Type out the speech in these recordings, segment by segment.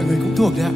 mọi người cũng thuộc đấy ạ.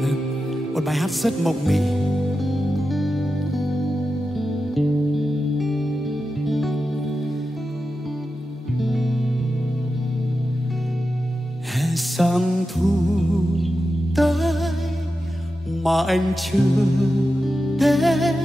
Vâng, một bài hát rất mộng mị. Hè sang thu tới mà anh chưa đến.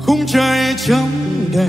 Khung trời trống đầy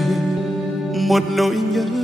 một nỗi nhớ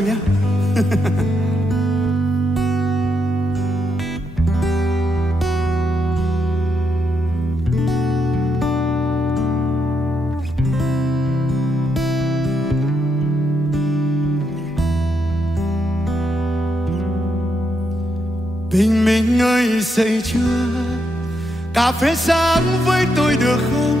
phê sáng với tôi được không?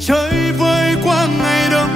Chơi với qua ngày đông,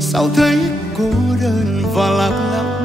sao thấy cô đơn và lạc lõng?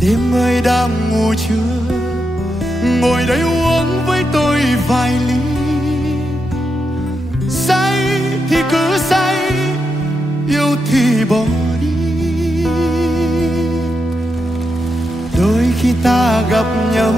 Đêm ơi, đang ngủ chưa ngồi đây uống với tôi vài ly. Say thì cứ say, yêu thì bỏ đi. Đôi khi ta gặp nhau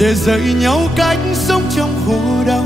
để dạy nhau cách sống trong khổ đau.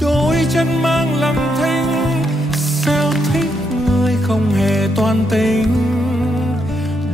Đôi chân mang lòng thinh sao thích người không hề toàn tình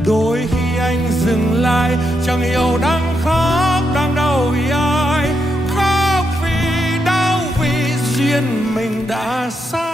đôi khi anh dừng lại, chẳng hiểu đang khóc, đang đau vì ai. Khóc vì đau, vì duyên mình đã xa.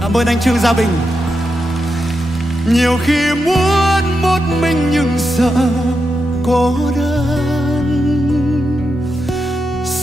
Cảm ơn anh trương gia bình. Nhiều khi muốn một mình nhưng sợ cô đơn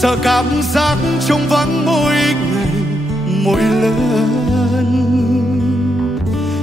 sợ cảm giác trong vắng mỗi ngày, mỗi lớn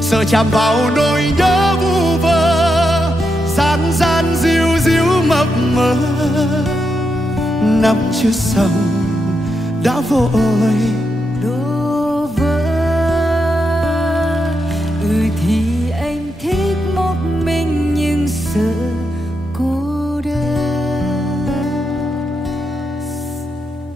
sợ chạm vào nỗi nhớ vu vơ, gian gian diu diu mập mờ. Năm chưa xong, đã vội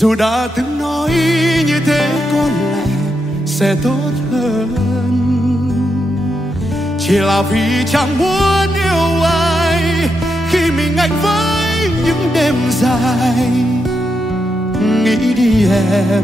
dù đã từng nói như thế có lẽ sẽ tốt hơn. Chỉ là vì chẳng muốn yêu ai, khi mình anh với những đêm dài, nghĩ đi em.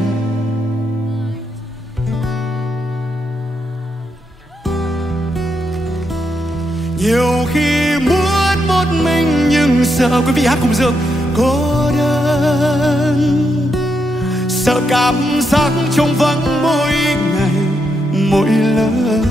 Nhiều khi muốn một mình, nhưng sợ quý vị hát cùng dương cô đơn sợ cảm giác trong vắng mỗi ngày, mỗi lớn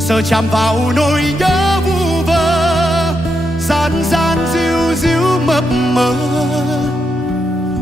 sợ chạm vào nỗi nhớ vu vơ, gian gian diu diu mập mờ.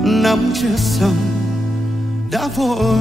Nắm chưa xong đã vội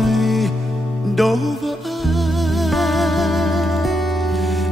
đổ vỡ.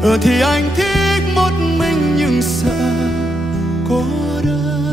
Ờ thì anh thích một mình nhưng sợ cô đơn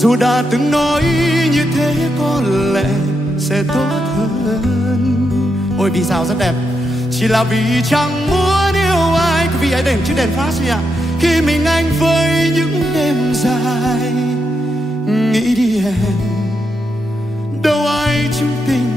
dù đã từng nói như thế có lẽ sẽ tốt hơn. Ôi vì sao rất đẹp? Chỉ là vì chẳng muốn yêu ai. Quý vị hãy đèn chiếc đèn flash nhỉ ạ. Khi mình anh với những đêm dài nghĩ đi em đâu ai chung tình.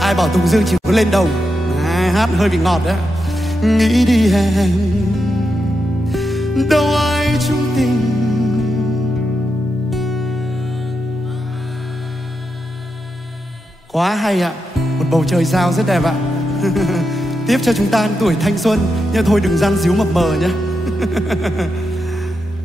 Ai bảo tùng dương chỉ có lên đồng. À, hát hơi bị ngọt đấy nghĩ đi em đâu ai chung tình. Quá hay ạ một bầu trời sao rất đẹp ạ. Tiếp cho chúng ta tuổi thanh xuân nhưng thôi đừng gian díu mập mờ nhé.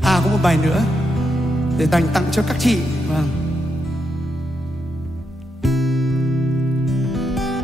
À có một bài nữa để dành tặng cho các chị. Vâng.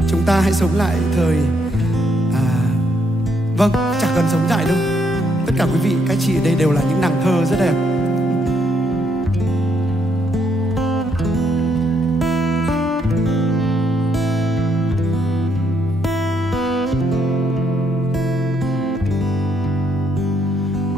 Chúng ta hãy sống lại thời à, vâng chẳng cần sống lại đâu tất cả quý vị, các chị đây đều là những nàng thơ rất đẹp.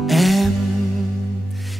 Em,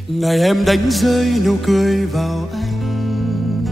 ngày em đánh rơi nụ cười vào anh.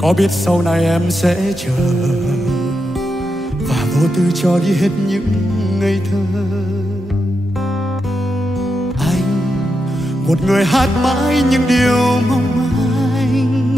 Có biết sau này em sẽ chờ. Và vô tư cho đi hết những ngây thơ. Một người hát mãi những điều mong manh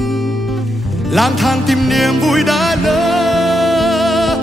lang thang tìm niềm vui đã lỡ.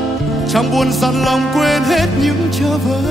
Trong buồn dằn lòng quên hết những trở vỡ.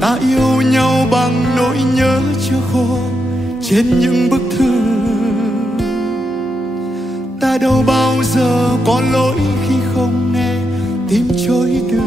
Ta yêu nhau bằng nỗi nhớ chưa khô trên những bức thư. Ta đâu bao giờ có lỗi khi không nghe tim trôi từ.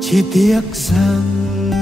Chỉ tiếc rằng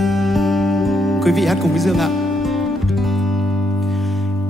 quý vị hát cùng với dương ạ.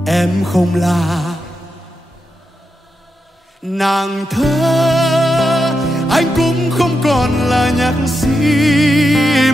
Em không là nàng thơ, anh cũng không còn là nhạc sĩ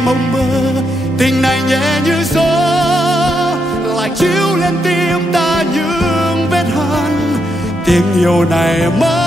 mộng mơ. Tình này nhẹ như gió, lại chiếu lên tim ta những vết hằn tiếng yêu này mong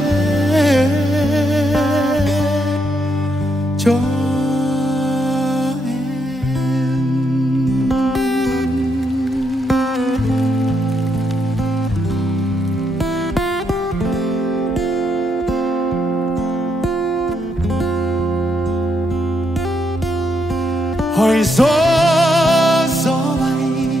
hỏi gió gió bay.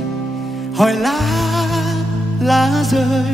Hỏi lá lá rơi.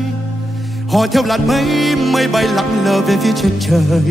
Hỏi theo làn mây mây bay lặng lờ về phía chân trời.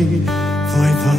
Vời vợi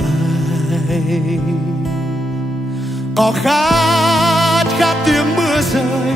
có khát khát tiếng mưa rơi.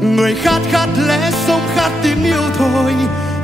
Người khát khát lẽ sống khát tiếng yêu thôi.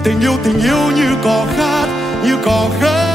Tình yêu tình yêu như cỏ khát, như cỏ khát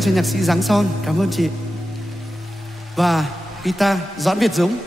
cho nhạc sĩ Giáng Son. Cảm ơn chị. Và guitar Doãn Việt Dũng.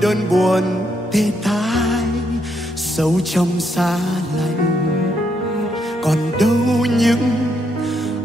Đơn buồn tê tái sâu trong xa lạnh. Còn đâu những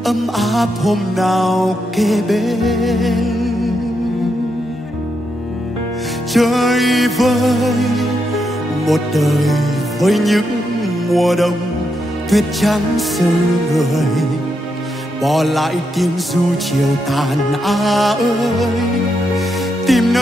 ấm áp hôm nào kề bên? Chơi vơi, một đời với những mùa đông tuyết trắng sơ người. Bỏ lại tiếng du chiều tàn à ơi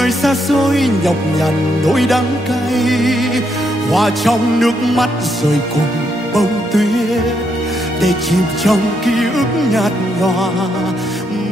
nơi xa xôi nhọc nhằn nỗi đắng cay. Hòa trong nước mắt rồi cùng bông tuyết, để chìm trong ký ức nhạt nhòa,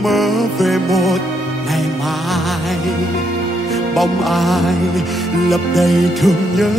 mơ về một ngày mai. Bóng ai lấp đầy thương nhớ.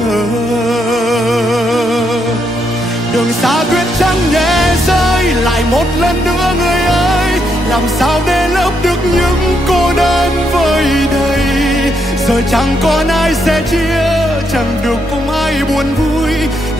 Đường xa tuyết trắng nhẹ rơi, lại một lần nữa người ơi, làm sao để lấp được những cô đơn vơi đầy giờ chẳng còn ai sẽ chia, chẳng được cùng ai buồn vui.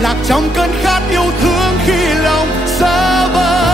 Lạc trong cơn khát yêu thương khi lòng xa vắng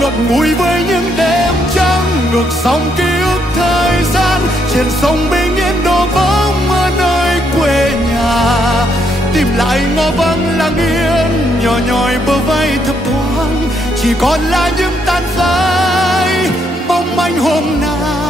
ngập ngùi với những đêm trắng, ngược dòng ký ức thời gian. Trên sông bình yên đổ bóng ở nơi quê nhà. Tìm lại ngõ vắng lặng yên, nhỏ nhòi bờ vai thấp thoáng. Chỉ còn là những tan phai, mong manh hôm nào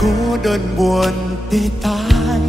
cô đơn buồn tê tái,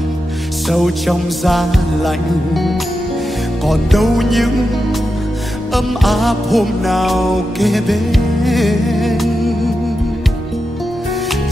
sâu trong da lạnh. Còn đâu những ấm áp hôm nào kề bên.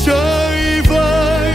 Chơi vơi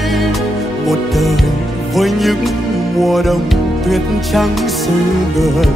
một đời với những mùa đông tuyết trắng xứ người.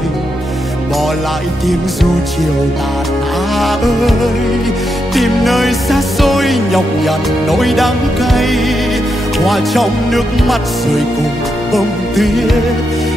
Bỏ lại tiếng du chiều tàn á ơi, tìm nơi xa xôi nhọc nhằn nỗi đắng cay. Hòa trong nước mắt rơi cùng bông tuyết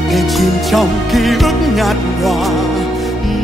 để chìm trong ký ức nhạt nhòa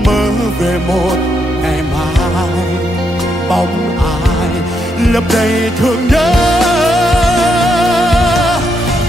mơ về một ngày mai. Bóng ai lấp đầy thương nhớ?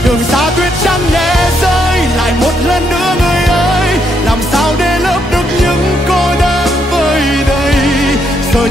Đường xa tuyết trắng nhẹ rơi lại một lần nữa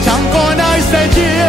chẳng còn ai sẽ chia.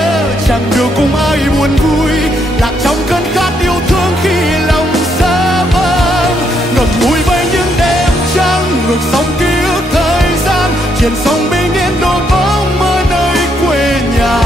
Chẳng được cùng ai buồn vui lạc trong cơn khát yêu thương khi lòng xa vắng ngập ngùi với những đêm trăng, ngược sóng ký ức thời gian. Trên sông bình yên đổ bóng mơ nơi quê nhà.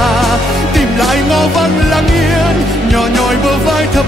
Tìm lại ngõ vắng lặng yên nhỏ nhòi bờ vai thập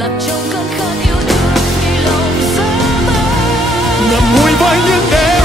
lạc trong cơn khát yêu thương khi lòng xa vắng ngậm ngùi với những đêm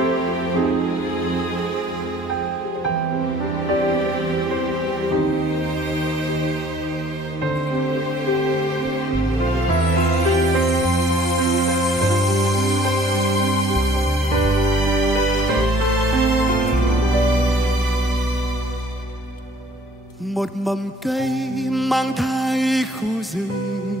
cây mang thai khu rừng.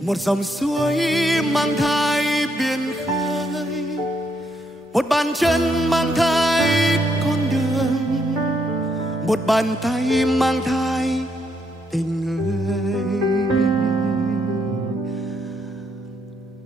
Một dòng suối mang thai biển khơi. Một bàn chân mang thai con đường. Một bàn tay mang thai tình người.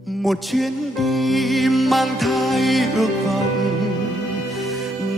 Một chuyến đi mang thai ước vọng.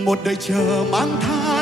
Một đời chờ mang thai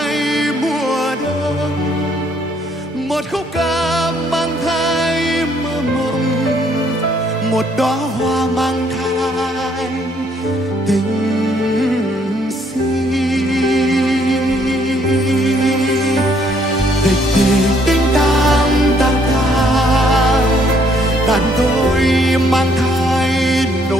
một đóa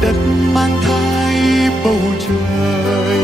đất mang thai bầu trời.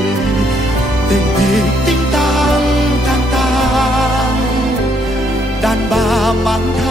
Tình thì tinh tang tang tang. Đàn bà mang thai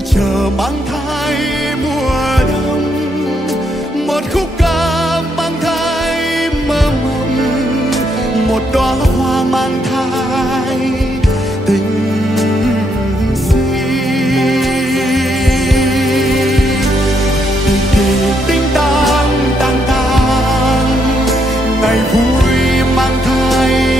chờ mang thai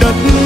đất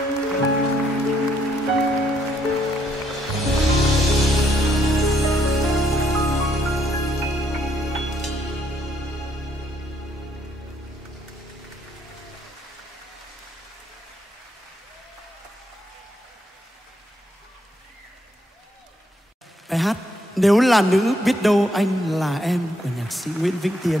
nếu là nữ biết đâu anh là em của nhạc sĩ Nguyễn Vĩnh Tiến.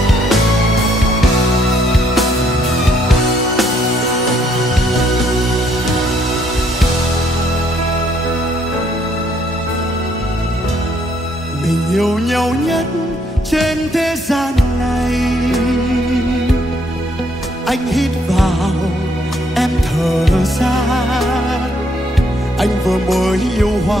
vừa mới yêu hoa,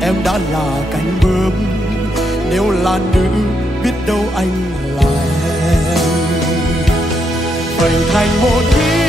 em đã là cánh bướm. Nếu là nữ, biết đâu anh là em. Vành thành một khi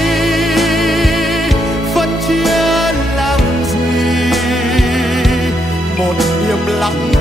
phân chia làm gì. Một niềm lặng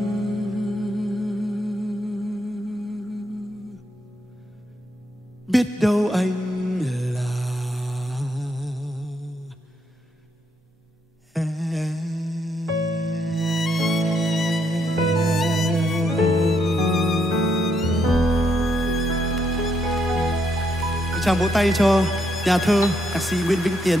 tay cho nhà thơ nhạc sĩ Nguyễn Vĩnh Tiến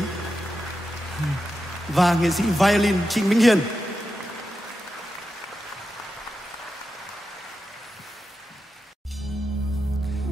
và nghệ sĩ violin Trịnh Minh Hiền.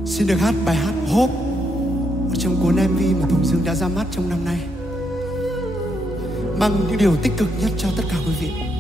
Xin được hát bài hát Hốp ở trong cuốn MV mà Thùng Dương đã ra mắt trong năm nay, mang những điều tích cực nhất cho tất cả quý vị.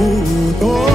Đêm mù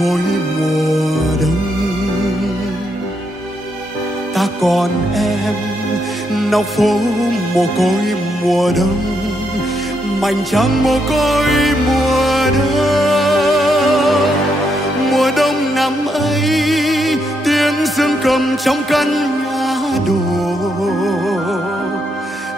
cuối côi mùa đông. Ta còn em nóc phố mồ côi mùa đông. Mảnh trăng mồ côi mùa đông. Mùa đông năm ấy, tiếng dương cầm trong căn nhà đồ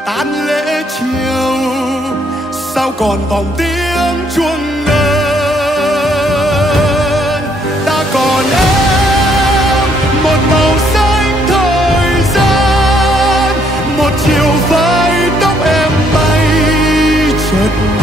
tan lễ chiều, sao còn vòng tiếng chuông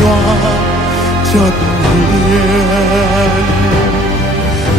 hoa chợt hiền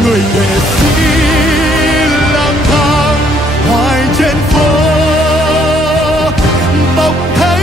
người nghệ sĩ lang thang hoài trên phố, bỗng thấy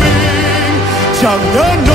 mình chẳng nhớ nỗi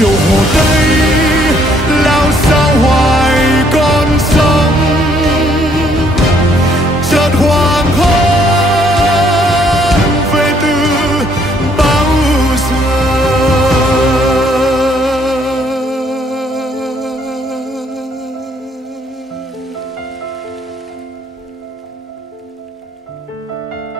有我在。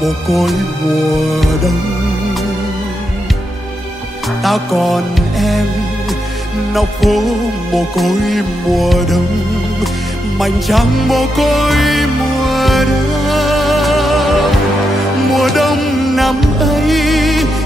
Một mồ côi mùa đông. Ta còn em nóc phố mồ côi mùa đông. Mảnh trăng mồ côi mùa đông. Mùa đông năm ấy,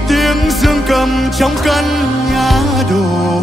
tiếng dương cầm trong căn nhà đồ.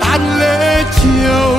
Tan lễ chiều,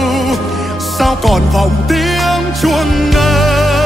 sao còn vòng tiếng chuông ngân?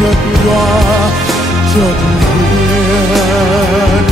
Chợt nhòa chợt hiền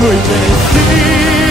người nghệ sĩ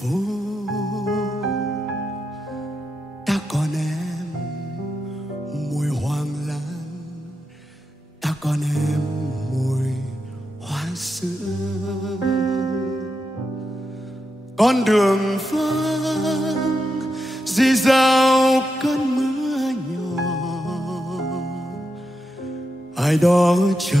ai đó trời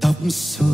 tóc xòa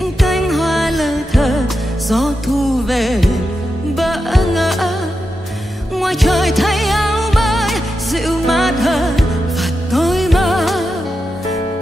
những cánh hoa lơ thơ, gió thu về bỡ ngỡ ngoài trời thay áo bơi dịu mát hơn và tôi mơ.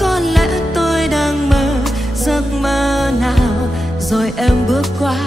Có lẽ tôi đang mơ giấc mơ nào, rồi em bước qua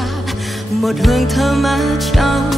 một hương thơm mát trong.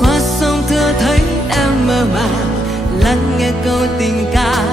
Qua sông thưa thấy em mơ màng, lắng nghe câu tình ca,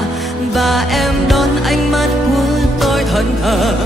và em đón ánh mắt hận hờ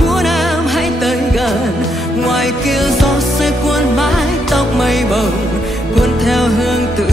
muốn em hãy tới gần, ngoài kia gió sẽ cuốn mái tóc mây bồng, cuốn theo hương tự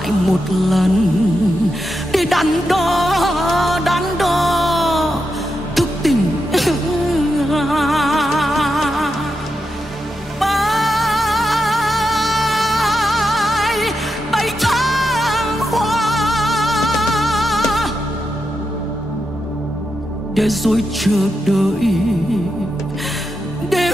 lại một lần.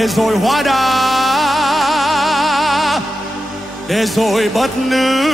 để rồi hóa đá để rồi bất nước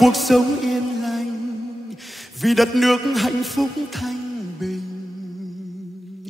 cuộc sống yên lành, vì đất nước hạnh phúc thanh bình.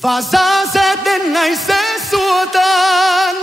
Và giá rét đến ngày sẽ xua tan,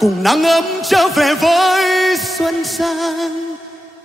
cùng nắng ấm trở về với xuân sang.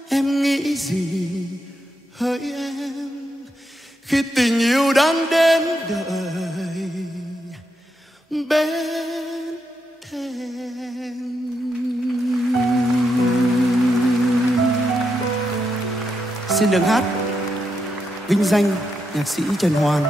Em nghĩ gì hỡi em, khi tình yêu đang đến danh nhạc sĩ Trần Hoàn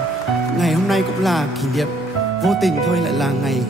ngày hôm nay cũng là kỷ niệm vô tình thôi lại là ngày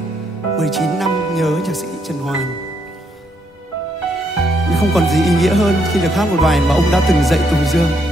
19 năm nhớ nhạc sĩ Trần Hoàn nhưng không còn gì ý nghĩa hơn khi được hát một bài mà ông đã từng dạy Tùng Dương.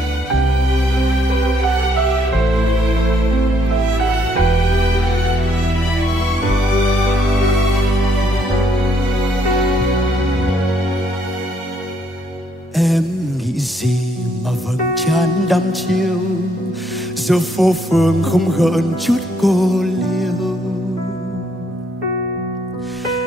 Phố phường không gợn chút cô liêu.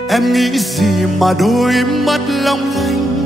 Em nghĩ gì mà đôi mắt long lanh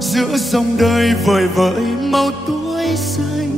giữa dòng đời vời vợi màu tuổi xanh?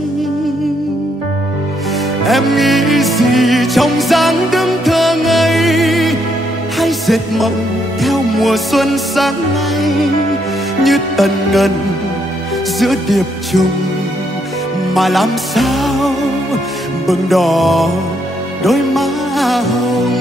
Em nghĩ gì trong dáng đứng thơ ngây hay dệt mộng theo mùa xuân sáng nay như tần ngần giữa điệp trùng mà làm sao bừng đỏ đôi má hồng.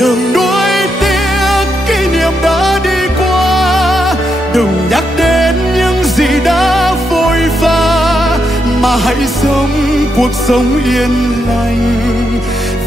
Đừng nuối tiếc, kỷ niệm đã đi qua. Đừng nhắc đến những gì đã vội pha mà hãy sống cuộc sống yên lành.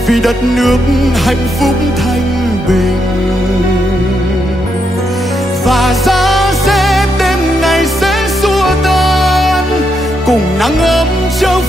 Vì đất nước hạnh phúc thanh bình. Và giá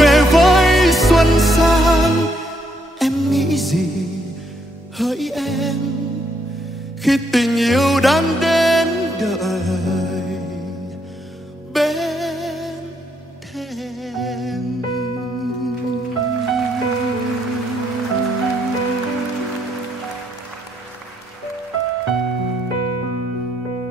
về với xuân sang. Em nghĩ gì? Hỡi em khi tình yêu đang đến.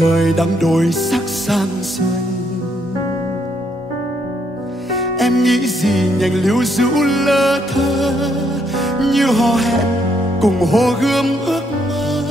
Trời đang đổi sắc sang xuân. Em nghĩ gì nhành lưu rũ lơ thơ, Như hò hẹn cùng hồ gươm ước mơ.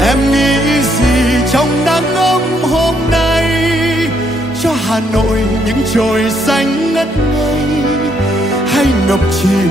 Em nghĩ gì trong nắng ấm hôm nay, Cho Hà Nội những trời xanh ngất ngây, Hay ngập chìm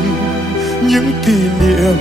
những kỷ niệm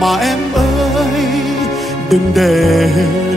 mà em ơi đừng để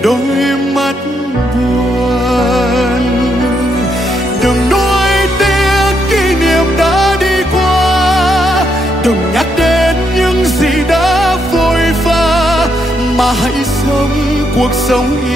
đôi mắt buồn. Đừng nói tiếc kỷ niệm đã đi qua. Đừng nhắc đến những gì đã vội pha mà hãy sống cuộc sống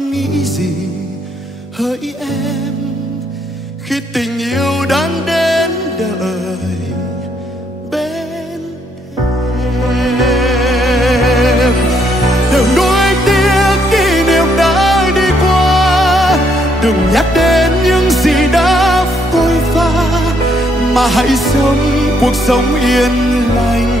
mà hãy sống cuộc sống yên lành.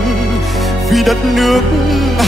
Vì đất nước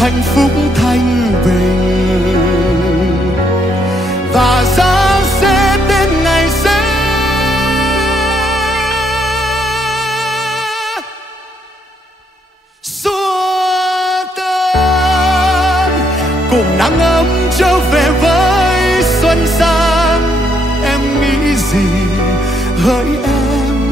hạnh phúc thanh bình.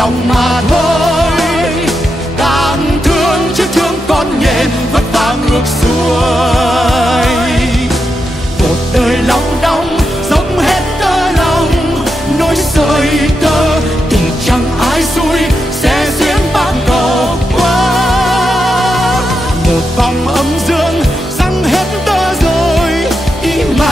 Lòng mà thôi.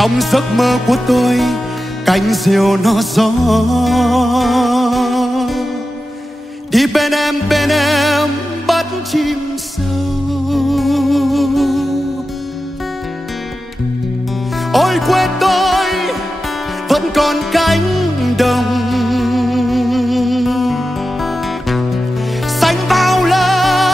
trong giấc mơ của tôi cánh diều nó gió.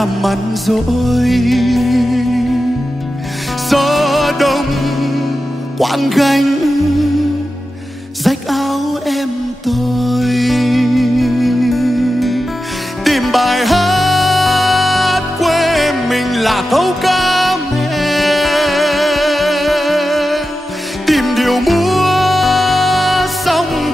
ta mặn dỗi gió đông quãng gánh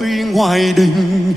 nội ngoài đình.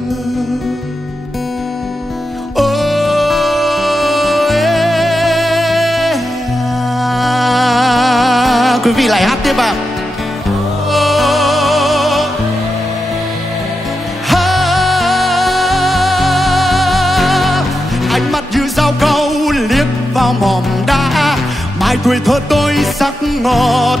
tuổi thơ tôi sắc ngọt.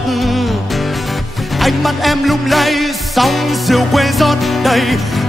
Ánh mắt em lung lay, sóng diều quê rót đầy.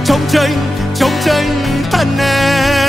Trống chênh trống chênh thân em.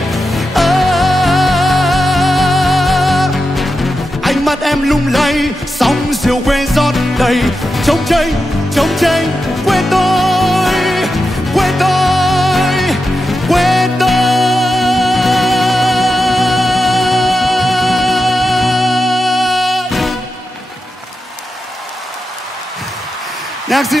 Jak si